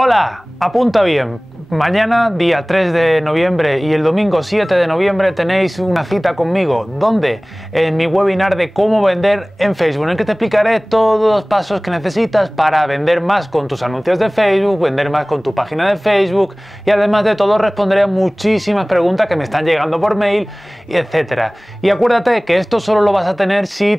Hola, apunta bien. Mañana, día 3 de noviembre y el domingo 7 de noviembre tenéis una cita conmigo. ¿Dónde? En mi webinar de cómo vender en Facebook, en el que te explicaré todos los pasos que necesitas para vender más con tus anuncios de Facebook, vender más con tu página de Facebook y además de todo responderé a muchísimas preguntas que me están llegando por mail, etc. Y acuérdate que esto solo lo vas a tener si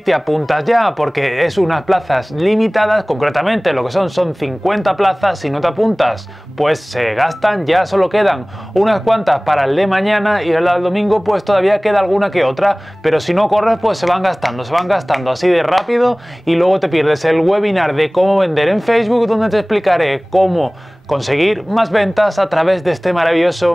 te apuntas ya, porque es unas plazas limitadas, concretamente lo que son son 50 plazas, si no te apuntas pues se gastan ya solo quedan unas cuantas para el de mañana y el del domingo pues todavía queda alguna que otra, pero si no corres pues se van gastando, se van gastando así de rápido y luego te pierdes el webinar de cómo vender en Facebook donde te explicaré cómo conseguir más ventas a través de este maravilloso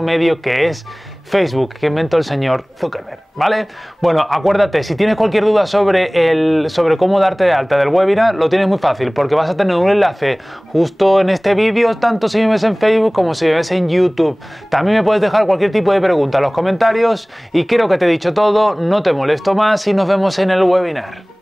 medio que es Facebook que inventó el señor Zuckerberg, ¿vale? Bueno, acuérdate, si tienes cualquier duda sobre, el, sobre cómo darte de alta del webinar, lo tienes muy fácil, porque vas a tener un enlace justo en este vídeo, tanto si me ves en Facebook como si me ves en YouTube. También me puedes dejar cualquier tipo de pregunta en los comentarios y creo que te he dicho todo, no te molesto más y nos vemos en el webinar.